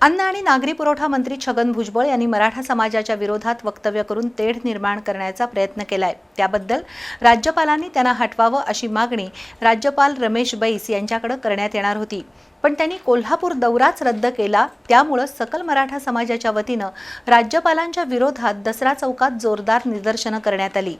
अन्न आणि नागरी पुरवठा मंत्री छगन भुजबळ यांनी मराठा समाजाच्या विरोधात वक्तव्य करून तेढ निर्माण करण्याचा प्रयत्न केलाय. त्याबद्दल राज्यपालांनी त्यांना हटवावं अशी मागणी राज्यपाल रमेश बैस यांच्याकडे करण्यात येणार होती. पण त्यांनी कोल्हापूर दौराच रद्द केला. त्यामुळं सकल मराठा समाजाच्या वतीनं राज्यपालांच्या विरोधात दसरा चौकात जोरदार निदर्शनं करण्यात आली.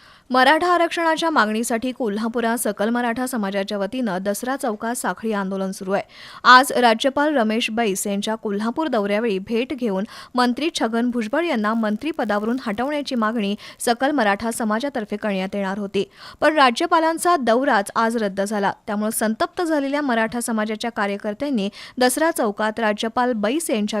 मराठा आरक्षणाच्या मागणीसाठी कोल्हापुरात सकल मराठा समाजाच्या वतीनं दसरा चौकात साखळी आंदोलन सुरू आहे. आज राज्यपाल रमेश बैस यांच्या कोल्हापूर दौऱ्यावेळी भेट घेऊन मंत्री छगन भुजबळ यांना मंत्रीपदावरून हटवण्याची मागणी सकल मराठा समाजातर्फे करण्यात येणार होती. पण राज्यपालांचा दौराच आज रद्द झाला. त्यामुळे संतप्त झालेल्या मराठा समाजाच्या कार्यकर्त्यांनी दसरा चौकात राज्यपाल बैस यांच्या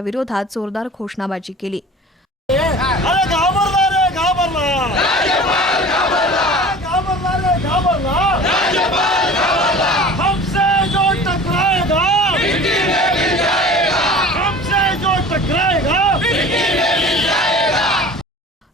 विरोधात जोरदार घोषणाबाजी केली.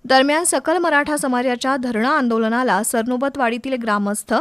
दरम्यान सकल मराठा समाजाच्या धरणं आंदोलनाला सरनोबतवाडीतील ग्रामस्थ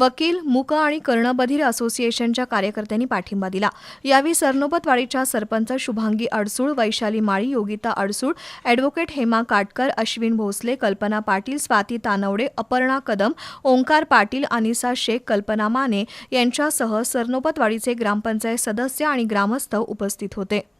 वकील मुक आणि कर्णबधीर असोसिएशनच्या कार्यकर्त्यांनी पाठिंबा दिला. यावेळी सरनोबतवाडीच्या सरपंच शुभांगी अडसूळ वैशाली माळी योगिता अडसूळ अॅडव्होकेट हेमा काटकर अश्विन भोसले कल्पना पाटील स्वाती तानवडे अपर्णा कदम ओंकार पाटील अनिसा शेख कल्पना माने यांच्यासह सरनोबतवाडीचे ग्रामपंचायत सदस्य आणि ग्रामस्थ उपस्थित होते.